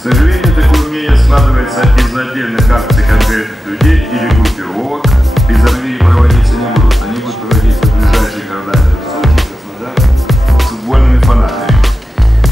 К сожалению, такое умение складывается из отдельных акций конкретных людей или группировок. Из Армии проводиться не будут. Они будут проводиться в ближайших городах Сочи, Краснодар футбольными фанатами.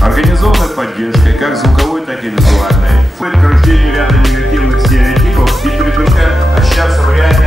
Организованная поддержка, как звуковой, так и визуальной, приводит к рождению ряда негативных стереотипов и привлекает общаться в реальности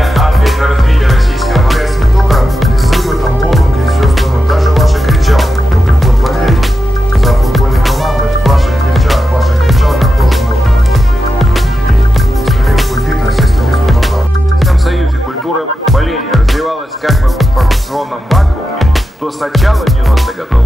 боление развивалось как бы в информационном вакууме, то с начала 90-х годов.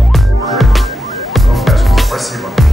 Спасибо.